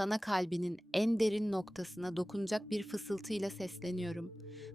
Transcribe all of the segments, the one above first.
sana kalbinin en derin noktasına dokunacak bir fısıltıyla sesleniyorum.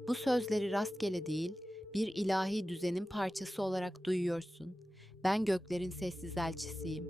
Bu sözleri rastgele değil, bir ilahi düzenin parçası olarak duyuyorsun. Ben göklerin sessiz elçisiyim.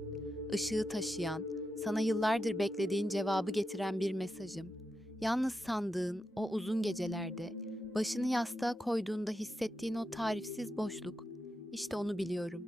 Işığı taşıyan, sana yıllardır beklediğin cevabı getiren bir mesajım. Yalnız sandığın o uzun gecelerde, başını yastığa koyduğunda hissettiğin o tarifsiz boşluk, işte onu biliyorum.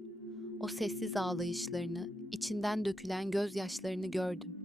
O sessiz ağlayışlarını, içinden dökülen gözyaşlarını gördüm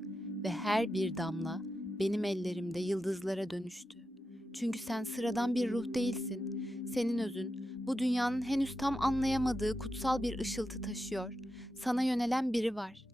ve her bir damla benim ellerimde yıldızlara dönüştü. Çünkü sen sıradan bir ruh değilsin. Senin özün bu dünyanın henüz tam anlayamadığı kutsal bir ışıltı taşıyor. Sana yönelen biri var.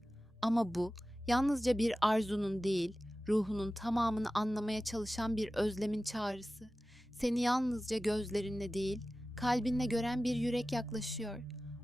Ama bu yalnızca bir arzunun değil, ruhunun tamamını anlamaya çalışan bir özlemin çağrısı. Seni yalnızca gözlerinle değil, kalbinle gören bir yürek yaklaşıyor.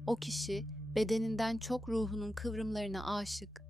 O kişi bedeninden çok ruhunun kıvrımlarına aşık.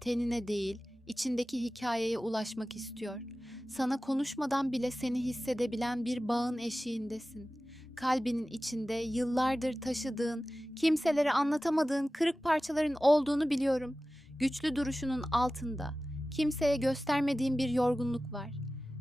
Tenine değil, içindeki hikayeye ulaşmak istiyor. Sana konuşmadan bile seni hissedebilen bir bağın eşiğindesin. Kalbinin içinde yıllardır taşıdığın, kimselere anlatamadığın kırık parçaların olduğunu biliyorum. Güçlü duruşunun altında kimseye göstermediğin bir yorgunluk var.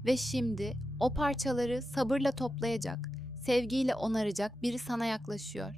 Ve şimdi o parçaları sabırla toplayacak, sevgiyle onaracak biri sana yaklaşıyor.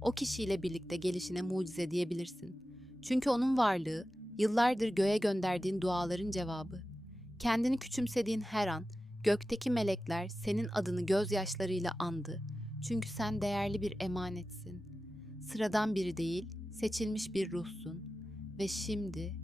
O kişiyle birlikte gelişine mucize diyebilirsin. Çünkü onun varlığı yıllardır göğe gönderdiğin duaların cevabı. Kendini küçümsediğin her an gökteki melekler senin adını gözyaşlarıyla andı. Çünkü sen değerli bir emanetsin. Sıradan biri değil, seçilmiş bir ruhsun. Ve şimdi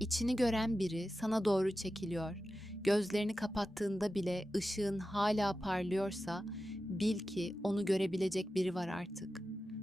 içini gören biri sana doğru çekiliyor. Gözlerini kapattığında bile ışığın hala parlıyorsa bil ki onu görebilecek biri var artık.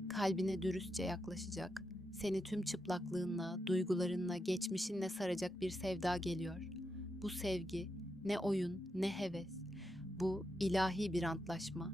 Kalbine dürüstçe yaklaşacak. Seni tüm çıplaklığınla, duygularınla, geçmişinle saracak bir sevda geliyor. Bu sevgi ne oyun ne heves. Bu ilahi bir antlaşma.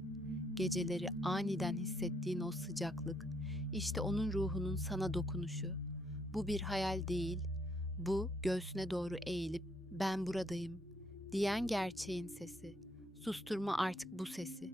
Geceleri aniden hissettiğin o sıcaklık, işte onun ruhunun sana dokunuşu. Bu bir hayal değil, bu göğsüne doğru eğilip ben buradayım diyen gerçeğin sesi. Susturma artık bu sesi.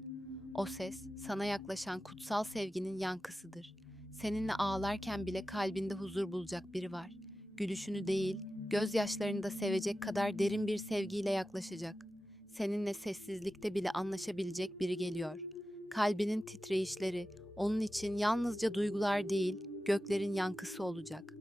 O ses sana yaklaşan kutsal sevginin yankısıdır. Seninle ağlarken bile kalbinde huzur bulacak biri var. Gülüşünü değil, gözyaşlarını da sevecek kadar derin bir sevgiyle yaklaşacak. Seninle sessizlikte bile anlaşabilecek biri geliyor. Kalbinin titreyişleri onun için yalnızca duygular değil, göklerin yankısı olacak.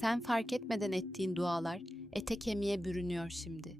Sen fark etmeden ettiğin dualar ete kemiğe bürünüyor şimdi.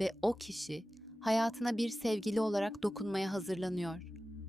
Ve o kişi hayatına bir sevgili olarak dokunmaya hazırlanıyor.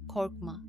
Korkma.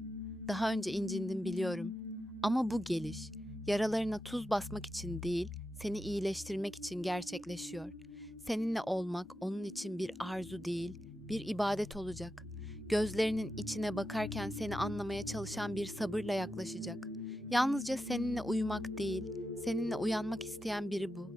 Daha önce incindin biliyorum. Ama bu geliş yaralarına tuz basmak için değil, seni iyileştirmek için gerçekleşiyor. Seninle olmak onun için bir arzu değil, bir ibadet olacak. Gözlerinin içine bakarken seni anlamaya çalışan bir sabırla yaklaşacak. Yalnızca seninle uyumak değil, seninle uyanmak isteyen biri bu.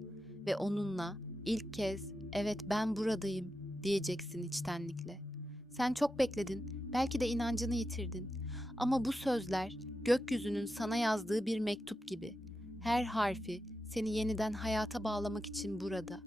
Ve onunla ilk kez evet ben buradayım diyeceksin içtenlikle. Sen çok bekledin, belki de inancını yitirdin. Ama bu sözler gökyüzünün sana yazdığı bir mektup gibi. Her harfi seni yeniden hayata bağlamak için burada.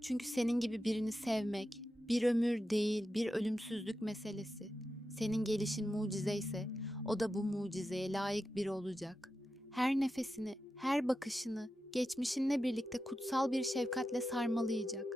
Çünkü senin gibi birini sevmek bir ömür değil, bir ölümsüzlük meselesi. Senin gelişin mucize ise o da bu mucizeye layık biri olacak. Her nefesini, her bakışını geçmişinle birlikte kutsal bir şefkatle sarmalayacak.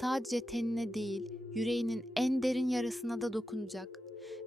Sadece tenine değil, yüreğinin en derin yarısına da dokunacak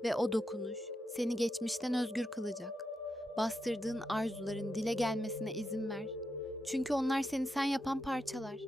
ve o dokunuş seni geçmişten özgür kılacak. Bastırdığın arzuların dile gelmesine izin ver. Çünkü onlar seni sen yapan parçalar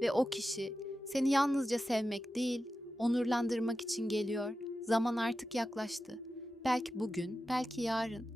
ve o kişi seni yalnızca sevmek değil, onurlandırmak için geliyor. Zaman artık yaklaştı. Belki bugün, belki yarın.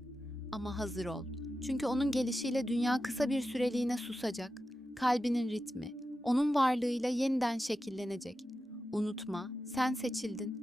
Ama hazır ol. Çünkü onun gelişiyle dünya kısa bir süreliğine susacak. Kalbinin ritmi, onun varlığıyla yeniden şekillenecek. Unutma, sen seçildin.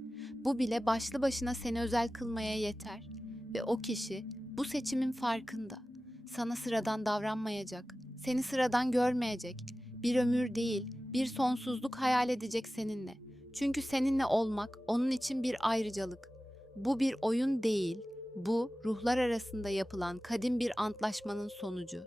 Bu bile başlı başına seni özel kılmaya yeter. Ve o kişi bu seçimin farkında. Sana sıradan davranmayacak, seni sıradan görmeyecek. Bir ömür değil, bir sonsuzluk hayal edecek seninle. Çünkü seninle olmak onun için bir ayrıcalık. Bu bir oyun değil, bu ruhlar arasında yapılan kadim bir antlaşmanın sonucu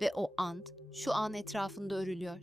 ve o ant şu an etrafında örülüyor.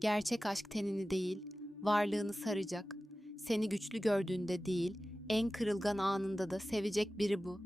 Gerçek aşk tenini değil, varlığını saracak. Seni güçlü gördüğünde değil, en kırılgan anında da sevecek biri bu.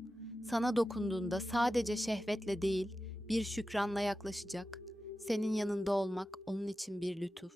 Sana dokunduğunda sadece şehvetle değil, bir şükranla yaklaşacak. Senin yanında olmak onun için bir lütuf.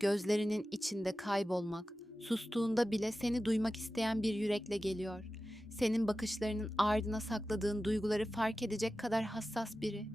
gözlerinin içinde kaybolmak, sustuğunda bile seni duymak isteyen bir yürekle geliyor. Senin bakışlarının ardına sakladığın duyguları fark edecek kadar hassas biri.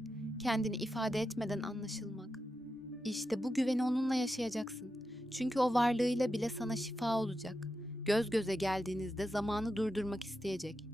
Kendini ifade etmeden anlaşılmak. İşte bu güveni onunla yaşayacaksın. Çünkü o varlığıyla bile sana şifa olacak. Göz göze geldiğinizde zamanı durdurmak isteyecek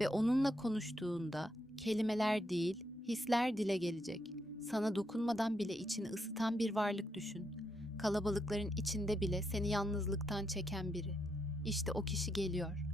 ve onunla konuştuğunda kelimeler değil, hisler dile gelecek. Sana dokunmadan bile içini ısıtan bir varlık düşün. Kalabalıkların içinde bile seni yalnızlıktan çeken biri. İşte o kişi geliyor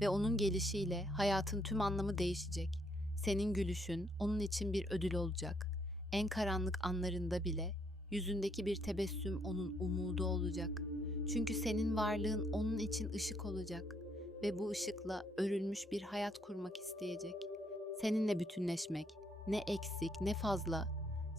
ve onun gelişiyle hayatın tüm anlamı değişecek. Senin gülüşün onun için bir ödül olacak. En karanlık anlarında bile yüzündeki bir tebessüm onun umudu olacak. Çünkü senin varlığın onun için ışık olacak ve bu ışıkla örülmüş bir hayat kurmak isteyecek. Seninle bütünleşmek, ne eksik ne fazla,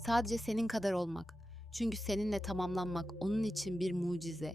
sadece senin kadar olmak. Çünkü seninle tamamlanmak onun için bir mucize.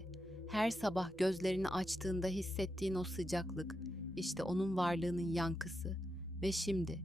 Her sabah gözlerini açtığında hissettiğin o sıcaklık, işte onun varlığının yankısı. Ve şimdi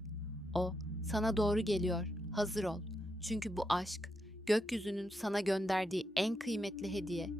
o sana doğru geliyor. Hazır ol. Çünkü bu aşk gökyüzünün sana gönderdiği en kıymetli hediye.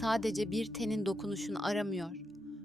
Sadece bir tenin dokunuşunu aramıyor.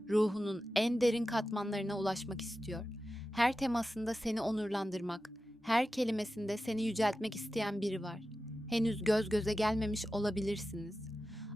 Ruhunun en derin katmanlarına ulaşmak istiyor. Her temasında seni onurlandırmak, her kelimesinde seni yüceltmek isteyen biri var. Henüz göz göze gelmemiş olabilirsiniz.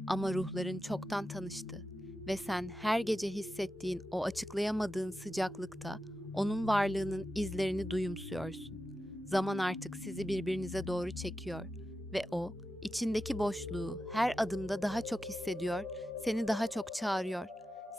Ama ruhların çoktan tanıştı ve sen her gece hissettiğin o açıklayamadığın sıcaklıkta onun varlığının izlerini duyumsuyorsun. Zaman artık sizi birbirinize doğru çekiyor ve o içindeki boşluğu her adımda daha çok hissediyor, seni daha çok çağırıyor.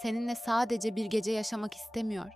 Seninle sadece bir gece yaşamak istemiyor.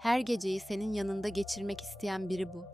Her geceyi senin yanında geçirmek isteyen biri bu.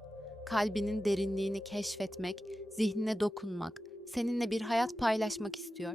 Kalbinin derinliğini keşfetmek, zihnine dokunmak, seninle bir hayat paylaşmak istiyor.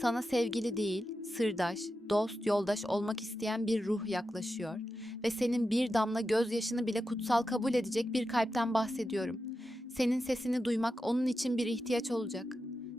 Sana sevgili değil, sırdaş, dost, yoldaş olmak isteyen bir ruh yaklaşıyor ve senin bir damla gözyaşını bile kutsal kabul edecek bir kalpten bahsediyorum. Senin sesini duymak onun için bir ihtiyaç olacak.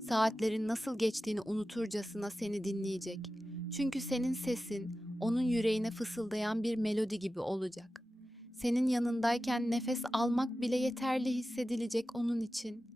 Saatlerin nasıl geçtiğini unuturcasına seni dinleyecek. Çünkü senin sesin onun yüreğine fısıldayan bir melodi gibi olacak. Senin yanındayken nefes almak bile yeterli hissedilecek onun için.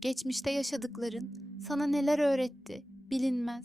Geçmişte yaşadıkların sana neler öğretti bilinmez.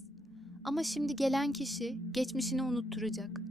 Ama şimdi gelen kişi geçmişini unutturacak.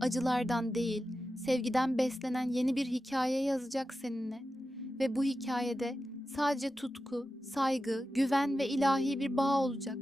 Acılardan değil, sevgiden beslenen yeni bir hikaye yazacak seninle. Ve bu hikayede sadece tutku, saygı, güven ve ilahi bir bağ olacak.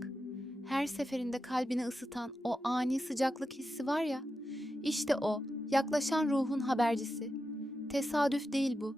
Her seferinde kalbini ısıtan o ani sıcaklık hissi var ya, işte o, yaklaşan ruhun habercisi. Tesadüf değil bu.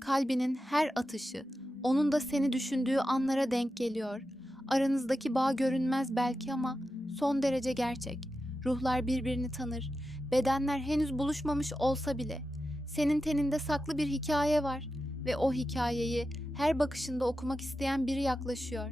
Kalbinin her atışı, onun da seni düşündüğü anlara denk geliyor. Aranızdaki bağ görünmez belki ama son derece gerçek. Ruhlar birbirini tanır. Bedenler henüz buluşmamış olsa bile. Senin teninde saklı bir hikaye var ve o hikayeyi her bakışında okumak isteyen biri yaklaşıyor.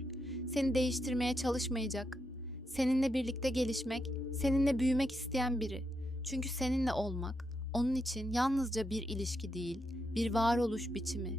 Seni değiştirmeye çalışmayacak. Seninle birlikte gelişmek, seninle büyümek isteyen biri. Çünkü seninle olmak onun için yalnızca bir ilişki değil, bir varoluş biçimi.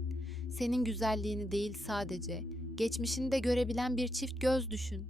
Senin güzelliğini değil sadece, geçmişini de görebilen bir çift göz düşün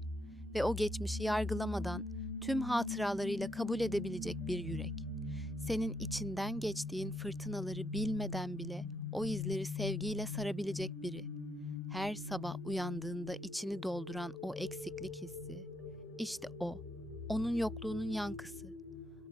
ve o geçmişi yargılamadan tüm hatıralarıyla kabul edebilecek bir yürek. Senin içinden geçtiğin fırtınaları bilmeden bile o izleri sevgiyle sarabilecek biri. Her sabah uyandığında içini dolduran o eksiklik hissi. İşte o, onun yokluğunun yankısı.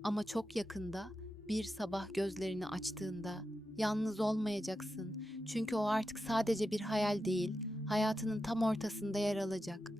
Ama çok yakında bir sabah gözlerini açtığında yalnız olmayacaksın. Çünkü o artık sadece bir hayal değil, hayatının tam ortasında yer alacak.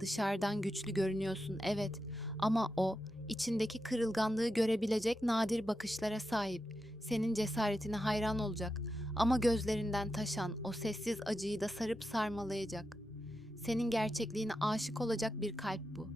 Dışarıdan güçlü görünüyorsun evet ama o içindeki kırılganlığı görebilecek nadir bakışlara sahip. Senin cesaretine hayran olacak ama gözlerinden taşan o sessiz acıyı da sarıp sarmalayacak. Senin gerçekliğine aşık olacak bir kalp bu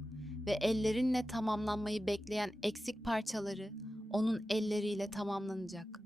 ve ellerinle tamamlanmayı bekleyen eksik parçaları onun elleriyle tamamlanacak.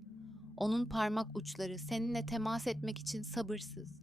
Onun parmak uçları seninle temas etmek için sabırsız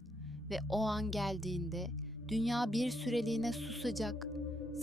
ve o an geldiğinde dünya bir süreliğine susacak.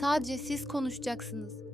Sadece siz konuşacaksınız.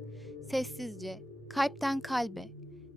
Sessizce, kalpten kalbe,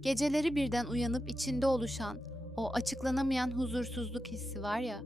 geceleri birden uyanıp içinde oluşan o açıklanamayan huzursuzluk hissi var ya,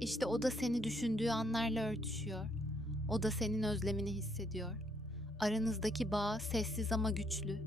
işte o da seni düşündüğü anlarla örtüşüyor. O da senin özlemini hissediyor. Aranızdaki bağ sessiz ama güçlü.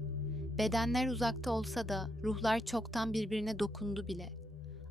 Bedenler uzakta olsa da ruhlar çoktan birbirine dokundu bile.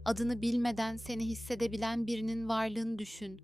Adını bilmeden seni hissedebilen birinin varlığını düşün.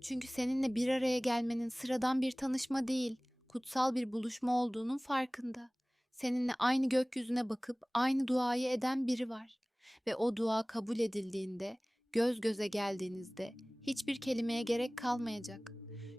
Çünkü seninle bir araya gelmenin sıradan bir tanışma değil, kutsal bir buluşma olduğunun farkında. Seninle aynı gökyüzüne bakıp aynı duayı eden biri var ve o dua kabul edildiğinde, göz göze geldiğinizde hiçbir kelimeye gerek kalmayacak.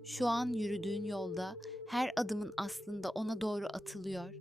Şu an yürüdüğün yolda her adımın aslında ona doğru atılıyor.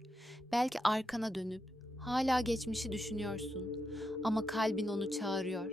Belki arkana dönüp hala geçmişi düşünüyorsun ama kalbin onu çağırıyor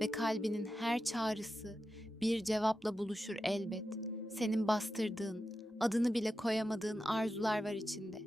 ve kalbinin her çağrısı bir cevapla buluşur elbet. Senin bastırdığın, adını bile koyamadığın arzular var içinde.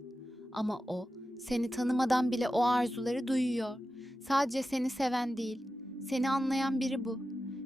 Ama o seni tanımadan bile o arzuları duyuyor. Sadece seni seven değil, seni anlayan biri bu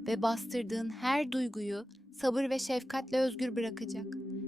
ve bastırdığın her duyguyu sabır ve şefkatle özgür bırakacak.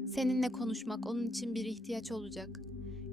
Seninle konuşmak onun için bir ihtiyaç olacak.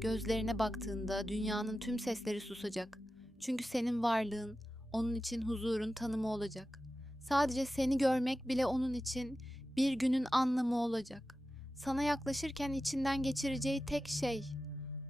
Gözlerine baktığında dünyanın tüm sesleri susacak. Çünkü senin varlığın onun için huzurun tanımı olacak. Sadece seni görmek bile onun için bir günün anlamı olacak. Sana yaklaşırken içinden geçireceği tek şey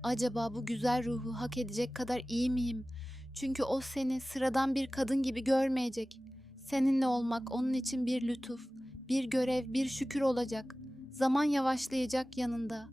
acaba bu güzel ruhu hak edecek kadar iyi miyim? Çünkü o seni sıradan bir kadın gibi görmeyecek. Seninle olmak onun için bir lütuf, bir görev, bir şükür olacak. Zaman yavaşlayacak yanında.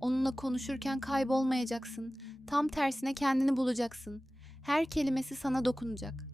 Onunla konuşurken kaybolmayacaksın. Tam tersine kendini bulacaksın. Her kelimesi sana dokunacak.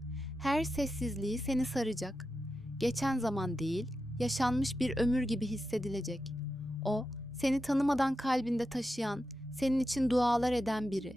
Her sessizliği seni saracak. Geçen zaman değil, yaşanmış bir ömür gibi hissedilecek. O, seni tanımadan kalbinde taşıyan, senin için dualar eden biri.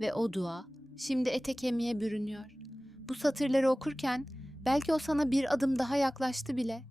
Ve o dua, şimdi ete kemiğe bürünüyor. Bu satırları okurken belki o sana bir adım daha yaklaştı bile.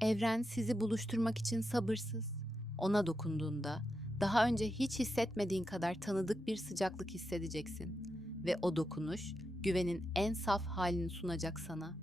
Evren sizi buluşturmak için sabırsız. Ona dokunduğunda daha önce hiç hissetmediğin kadar tanıdık bir sıcaklık hissedeceksin ve o dokunuş güvenin en saf halini sunacak sana.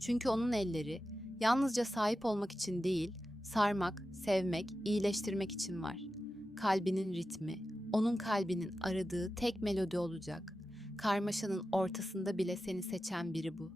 Çünkü onun elleri yalnızca sahip olmak için değil, sarmak, sevmek, iyileştirmek için var. Kalbinin ritmi, onun kalbinin aradığı tek melodi olacak. Karmaşanın ortasında bile seni seçen biri bu.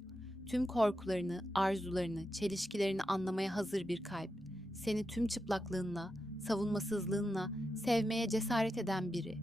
Tüm korkularını, arzularını, çelişkilerini anlamaya hazır bir kalp. Seni tüm çıplaklığınla, savunmasızlığınla sevmeye cesaret eden biri.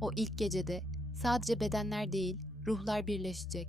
O ilk gecede sadece bedenler değil, ruhlar birleşecek.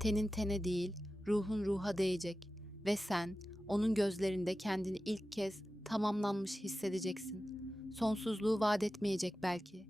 Tenin tene değil, ruhun ruha değecek ve sen onun gözlerinde kendini ilk kez tamamlanmış hissedeceksin. Sonsuzluğu vaat etmeyecek belki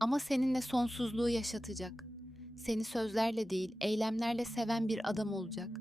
ama seninle sonsuzluğu yaşatacak. Seni sözlerle değil, eylemlerle seven bir adam olacak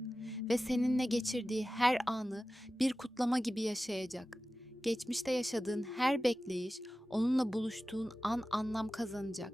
ve seninle geçirdiği her anı bir kutlama gibi yaşayacak. Geçmişte yaşadığın her bekleyiş, onunla buluştuğun an anlam kazanacak.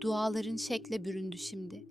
Duaların şekle büründü şimdi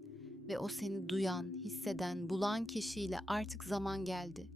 ve o seni duyan, hisseden, bulan kişiyle artık zaman geldi.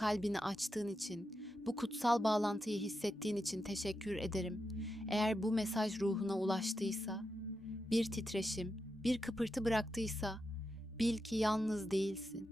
Kalbini açtığın için, bu kutsal bağlantıyı hissettiğin için teşekkür ederim. Eğer bu mesaj ruhuna ulaştıysa, bir titreşim, bir kıpırtı bıraktıysa, bil ki yalnız değilsin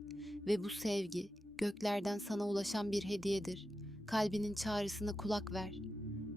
ve bu sevgi göklerden sana ulaşan bir hediyedir. Kalbinin çağrısına kulak ver.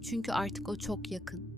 Çünkü artık o çok yakın.